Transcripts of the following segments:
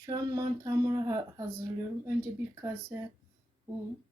Şu an mantı hamuru ha- hazırlıyorum. Önce bir kase un.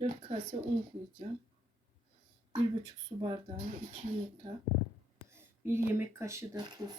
4 kase un koyacağım. Bir buçuk su bardağı, iki yumurta. Bir yemek kaşığı da tuz.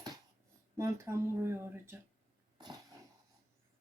Mantı hamuru yoğuracağım.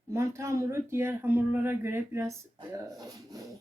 Mantı hamuru diğer hamurlara göre biraz e,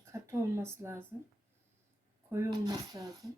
katı olması lazım. Koyu olması lazım.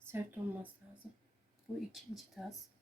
Sert olması lazım. Bu ikinci tas.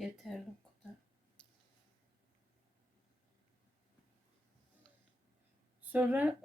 Yeterli bu kadar. Sonra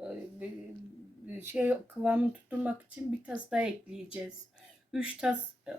e, şey kıvamını tutturmak için bir tas daha ekleyeceğiz. 3 tas e,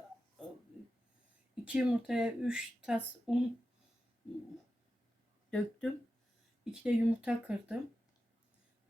2 yumurtaya 3 tas un döktüm. 2 de yumurta kırdım.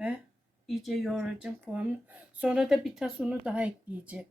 Ve iyice yoğuracağım kıvamını. Sonra da bir tas unu daha ekleyeceğim.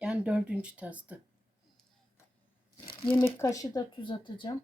Yani dördüncü tastı. Yemek kaşığı da tuz atacağım.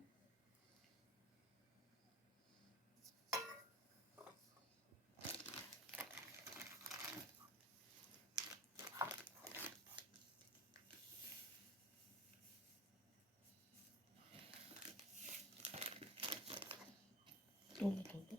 Dolu dolu.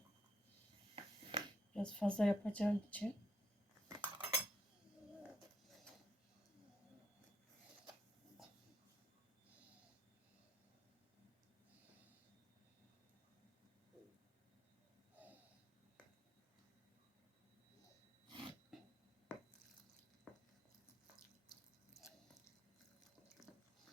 Biraz fazla yapacağım için.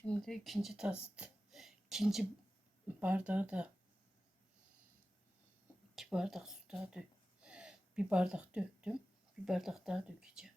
Şimdi ikinci tas, ikinci bardağı da iki bardak su daha dök. Bir bardak döktüm. Bir bardak daha dökeceğim.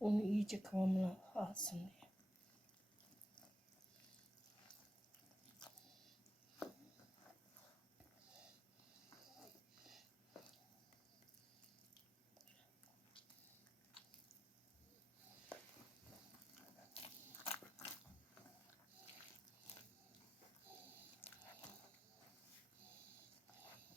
Onu iyice kıvamına alsın diye.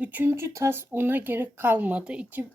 Üçüncü tas una gerek kalmadı. İki,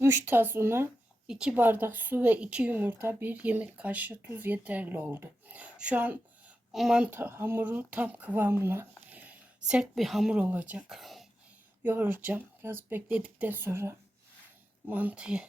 üç tas una, iki bardak su ve iki yumurta, bir yemek kaşığı tuz yeterli oldu. Şu an mantı hamuru tam kıvamına sert bir hamur olacak. Yoğuracağım. Biraz bekledikten sonra mantıyı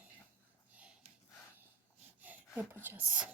yapacağız.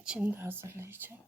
İçini de hazırlayacağım.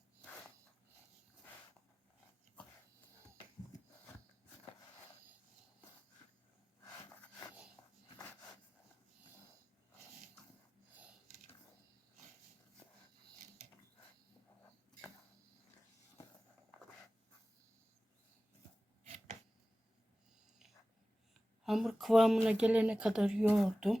Hamur kıvamına gelene kadar yoğurdum.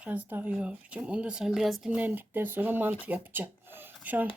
Biraz daha yoğuracağım. Ondan sonra biraz dinlendikten sonra mantı yapacağım. Şu an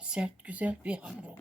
sert güzel bir hamur oldu.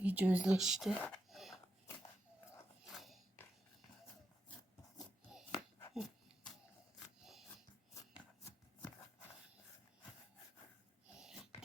İyice özleşti.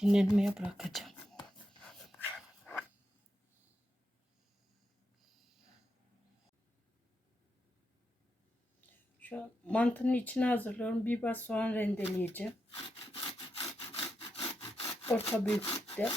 Dinlenmeye bırakacağım. Şu an mantının içine hazırlıyorum. Bir soğan rendeleyeceğim. Orta büyüklükte.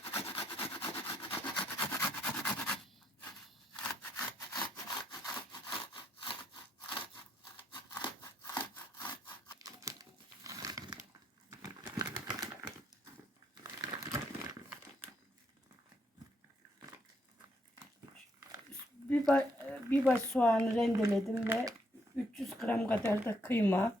Bir, ba bir baş soğanı rendeledim ve 300 gram kadar da kıyma.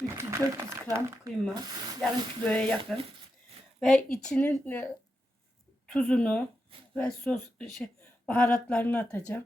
300-400 gram kıyma. Yarım kiloya yakın. Ve içinin e, tuzunu ve sos şey, baharatlarını atacağım.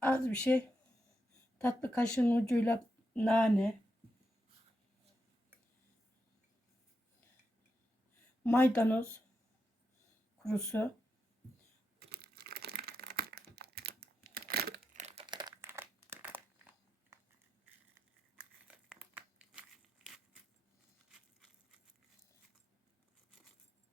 Az bir şey. Tatlı kaşığın ucuyla nane. Maydanoz kurusu.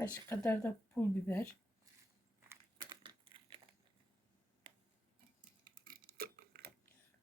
Kaşık kadar da pul biber.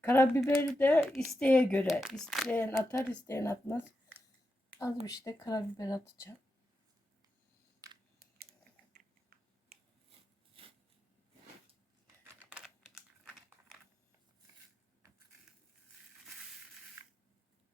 Karabiberi de isteğe göre. isteyen atar, isteyen atmaz. Az bir şey de karabiber atacağım.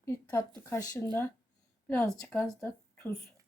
Bir tatlı kaşığında birazcık az da tuz.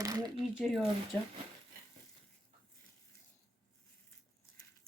Bunu iyice yoğuracağım.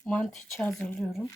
Mantı hazırlıyorum.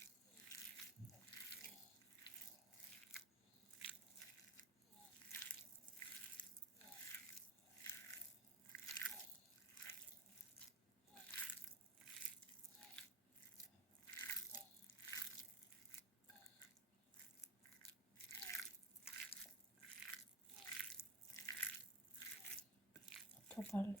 Toparlıyorum.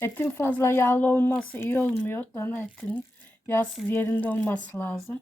Etin fazla yağlı olması iyi olmuyor. Dana etinin yağsız yerinde olması lazım.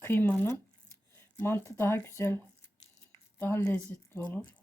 Kıymanın. Mantı daha güzel, daha lezzetli olur.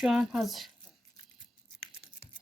Şu an hazır.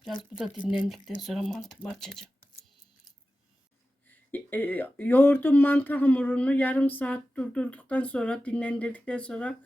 Biraz bu da dinlendikten sonra mantımı açacağım. E, yoğurdum mantı hamurunu yarım saat durdurduktan sonra dinlendirdikten sonra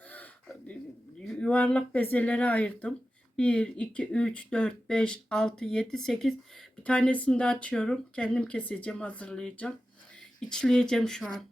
e, yuvarlak bezelere ayırdım. 1, 2, 3, 4, 5, 6, 7, 8 bir tanesini de açıyorum. Kendim keseceğim hazırlayacağım. İçleyeceğim şu an.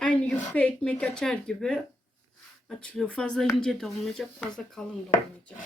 Aynı yufka ekmek açar gibi açılıyor. Fazla ince de olmayacak, fazla kalın da olmayacak.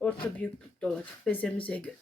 Orta büyüklükte olacak bezemize göre.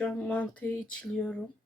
Şu an mantıyı içliyorum.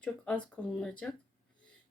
Çok az konulacak.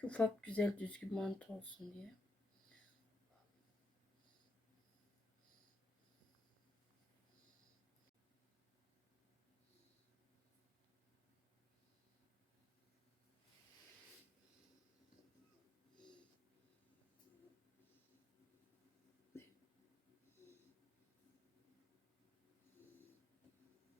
Ki ufak güzel düzgün mantı olsun diye.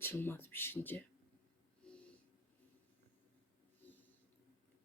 Açılmaz pişince.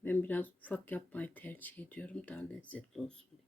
Ben biraz ufak yapmayı tercih ediyorum. Daha lezzetli olsun diye.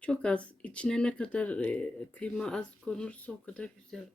Çok az. içine ne kadar e, kıyma az konursa o kadar güzel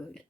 Böyle.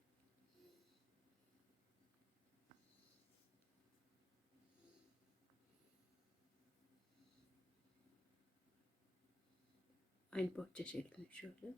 Aynı bohça şeklinde şöyle.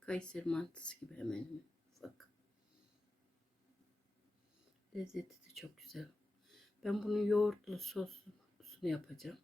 Kayseri mantısı gibi hemen hemen ufak. Lezzeti de çok güzel. Ben bunun yoğurtlu sosunu yapacağım.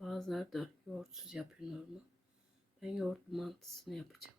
Bazıları da yoğurtsuz yapıyor normal. Ben yoğurtlu mantısını yapacağım.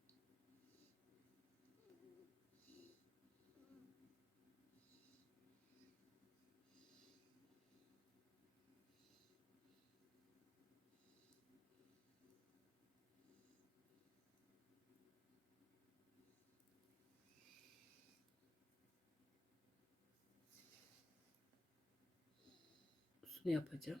Sosunu yapacağım.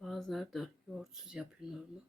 Bazıları da yoğurtsuz yapıyor normal.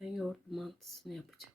Ben yoğurtlu mantısını yapacağım.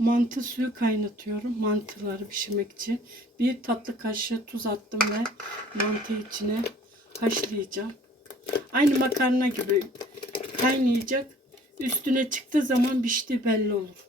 Mantı suyu kaynatıyorum mantıları pişirmek için. Bir tatlı kaşığı tuz attım ve mantı içine haşlayacağım. Aynı makarna gibi kaynayacak. Üstüne çıktığı zaman pişti belli olur.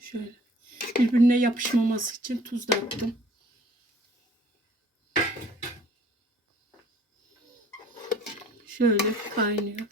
Şöyle birbirine yapışmaması için tuz da attım. Şöyle kaynıyor.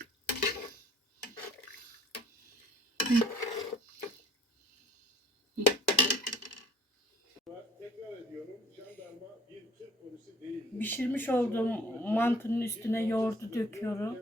Pişirmiş olduğum mantının üstüne yoğurdu döküyorum.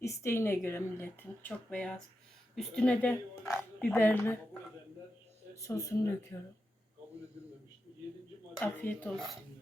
İsteğine göre milletin çok beyaz. Üstüne de biberli sosunu döküyorum. Afiyet olsun.